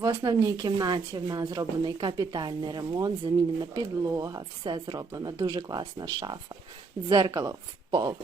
В основній кімнаті в нас зроблений капітальний ремонт, замінена підлога, все зроблено. Дуже класна шафа. Дзеркало в пол.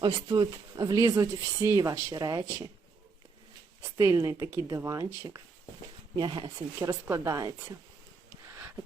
Ось тут влізуть всі ваші речі. Стильний такий диванчик. М'ягесенький, розкладається.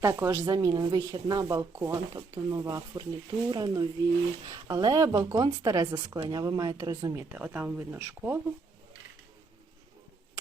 Також замінений вихід на балкон, тобто нова фурнітура, нові. Але балкон старе засклення, ви маєте розуміти. Отам видно школу.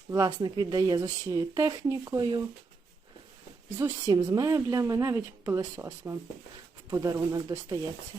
Власник віддає з усією технікою, з усім, з меблями, навіть пилесос вам в подарунок достається.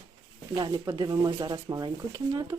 Далі подивимося зараз маленьку кімнату.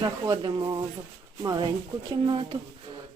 Заходимо в маленьку кімнату.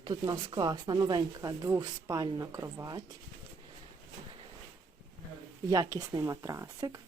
Тут у нас класна, новенька двохспальна кровать. Якісний матрасик.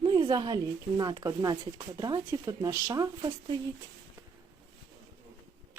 Ну і взагалі кімнатка 11 квадратів, тут на шафа стоїть.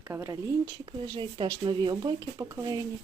Кавралінчик лежить, теж нові обойки поклеєні.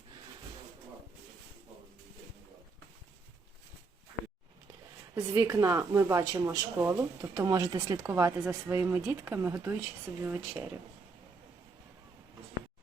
З вікна ми бачимо школу, тобто можете слідкувати за своїми дітками, готуючи собі вечерю.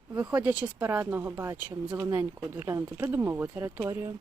Виходячи з парадного, бачимо зелененьку доглянуту придумову територію.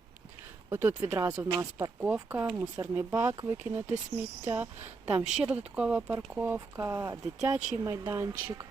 Отут відразу в нас парковка, мусорний бак викинути сміття, там ще додаткова парковка, дитячий майданчик.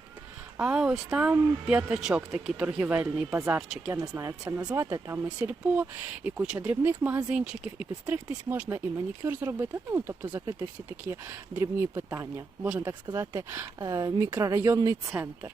А ось там п'ятачок, такий торгівельний базарчик, я не знаю, як це назвати. Там і сільпо, і куча дрібних магазинчиків, і підстригтись можна, і манікюр зробити. Ну, тобто закрити всі такі дрібні питання. Можна так сказати, е, мікрорайонний центр.